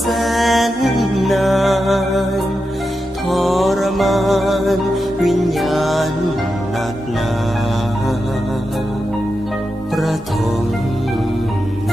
แสนนานทรมานวิญญาณหนักหนาประทมใน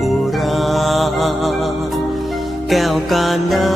อุรา แก้วการดา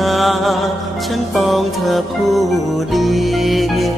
ฉันปองเธอผู้เดี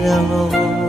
ยว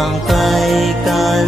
ห่างไกลกัน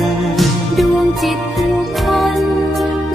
ดวงจิตผูกพัน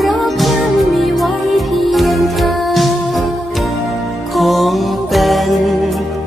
รักนั้นมีไว้เพียงเธอ คงเป็น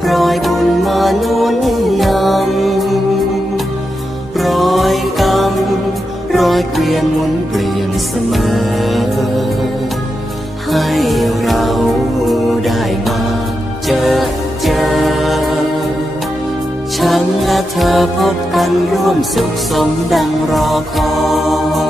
รอยบุญมาหนุนนำรอยกรรมรอยเกวียนหมุนเปลี่ยนเสมอ เธอพบกันร่วมสุขสมดังรอคอย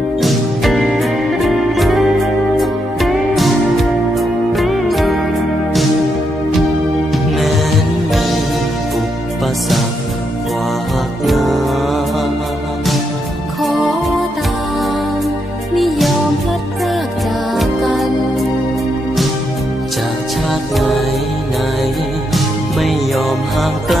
อมห่างไกล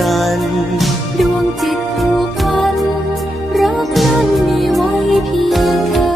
กัน ดวงจิตผูกพัน รักนั้นมีไว้เพียงเธอ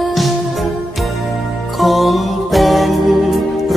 คงเป็น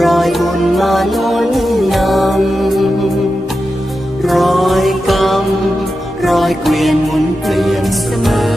รอยบุญมานุนนำ รอยกรรม รอยเกวียนหมุนเปลี่ยนเสมอ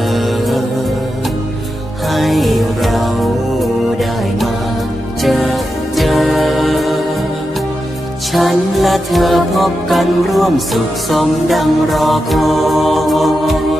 เธอพบกันร่วมสุขสมดังรอคอย